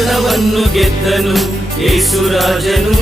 ಮರಣವನ್ನು ಗೆದ್ದನು ಯೇಸುರಾಜನು.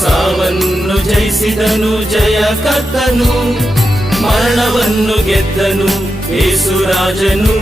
ಸಾವನ್ನು ಜಯಿಸಿದನು, ಜಯ ಕತ್ತನು ಮರಣವನ್ನು ಗೆದ್ದನು ಯೇಸುರಾಜನು.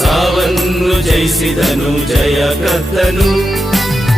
ಸಾವನ್ನು ಜಯಿಸಿದನು, ಜಯ ಕತ್ತನು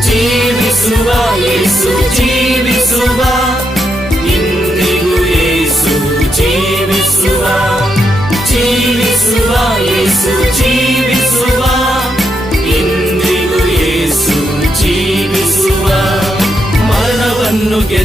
ಜೀವಿಸುವ ಯೇಸು, ಜೀವಿಸುವ.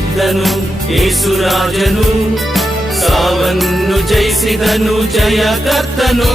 ಗೆದ್ದನು ಯೇಸುರಾಜನು ಸಾವನ್ನು ಜಯಿಸಿದನು ಜಯ ಕರ್ತನು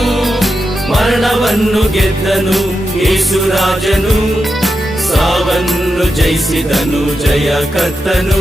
ಮರಣವನ್ನು ಗೆದ್ದನು ಯೇಸುರಾಜನು ಸಾವನ್ನು ಜಯಿಸಿದನು ಜಯ ಕರ್ತನು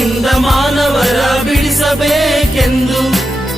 ಮರಣದಿಂದ ಮಾನವರ ಬಿಡಿಸಬೇಕೆಂದು,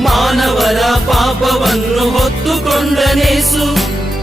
ಮಾನವರ ಪಾಪವನ್ನು ಹೊತ್ತುಕೊಂಡನೇಸು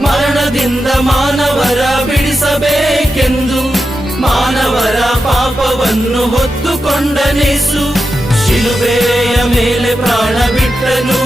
ಮರಣದಿಂದ ಮಾನವರ ಬಿಡಿಸಬೇಕೆಂದು, ಮಾನವರ ಪಾಪವನ್ನು ಹೊತ್ತುಕೊಂಡನೇಸು ಶಿಲುಬೆಯ ಮೇಲೆ ಪ್ರಾಣ ಬಿಟ್ಟನು,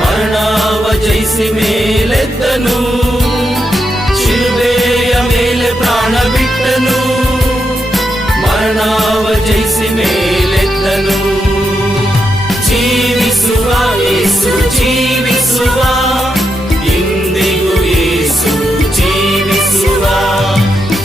ಮರಣವ ಜಯಿಸಿ ಮೇಲೆದ್ದನು. ಜಯಿಸಿ ಮೇಲೆದ್ದನು ಜೀವಿಸುವ ಯೇಸು ಜೀವಿಸುವ ಇಂದಿಗೂ ಯೇಸು ಜೀವಿಸುವ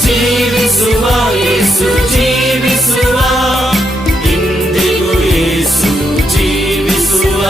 ಜೀವಿಸುವ ಯೇಸು ಜೀವಿಸುವ ಇಂದಿಗೂ ಯೇಸು ಜೀವಿಸುವ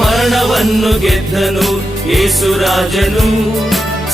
ಮರಣವನ್ನು ಗೆದ್ದನು ಯೇಸು ರಾಜನು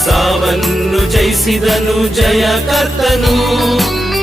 ಸಾವನ್ನು ಜಯಿಸಿದನು ಜಯ ಕರ್ತನು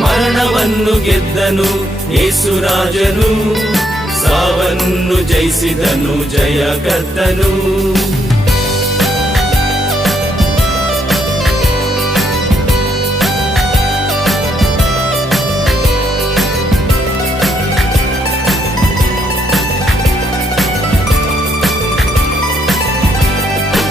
ಮರಣವನ್ನು ಗೆದ್ದನು ಯೇಸುರಾಜನು ಸಾವನ್ನು ಜಯಿಸಿದನು ಜಯ ಕರ್ತನು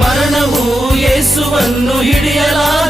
ಮರಣವು ಯೇಸುವನ್ನು ಗೋರಿಯೊಳಗೆ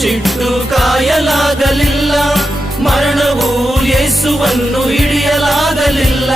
ಮುಚ್ಚಿಟ್ಟು ಕಾಯಲಾಗಲಿಲ್ಲ. ಮರಣವು ಯೇಸುವನ್ನು ಹಿಡಿಯಲಾಗಲಿಲ್ಲ.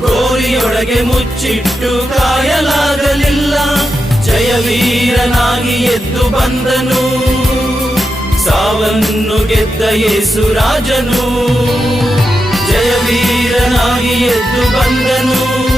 ಗೋರಿಯೊಳಗೆ ಮುಚ್ಚಿಟ್ಟು ಕಾಯಲಾಗಲಿಲ್ಲ. ಜಯವೀರನಾಗಿ ಎದ್ದು ಬಂದನು. ಸಾವನ್ನು ಗೆದ್ದ ಯೇಸು ರಾಜನು. ಜಯವೀರನಾಗಿ ಎದ್ದು ಬಂದನು.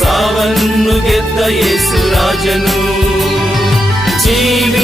ಸಾವನ್ನು ಗೆದ್ದ ಯೇಸು ರಾಜನು.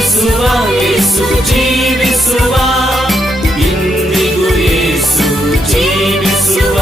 ಜೀವಿಸುವ ಯೇಸು ಜೀವಿಸುವ, ಇಂದಿಗೂ ಯೇಸು ಜೀವಿಸುವ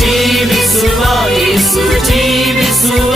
ಜೀವಿಸುವ, ಯೇಸು ಜೀವಿಸುವ,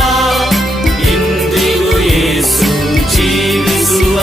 ಇಂದಿಗೂ ಯೇಸು ಜೀವಿಸುವ.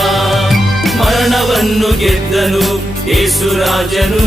ಮರಣವನ್ನು ಗೆದ್ದನು ಯೇಸು ರಾಜನು,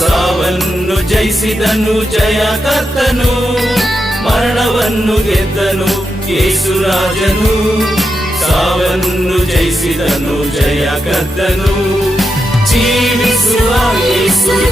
ಸಾವನ್ನು ಜಯಿಸಿದನು ಜಯ ಕರ್ತನು ಮರಣವನ್ನು ಗೆದ್ದನು ಯೇಸು ರಾಜನು. ಸಾವನ್ನು ಜಯಿಸಿದನು ಜಯ ಕರ್ತನು. ಜೀವಿಸುವ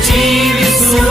ಜೀವಿಸುವ